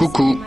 Coucou.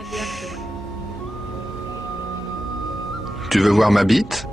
Tu veux voir ma bite?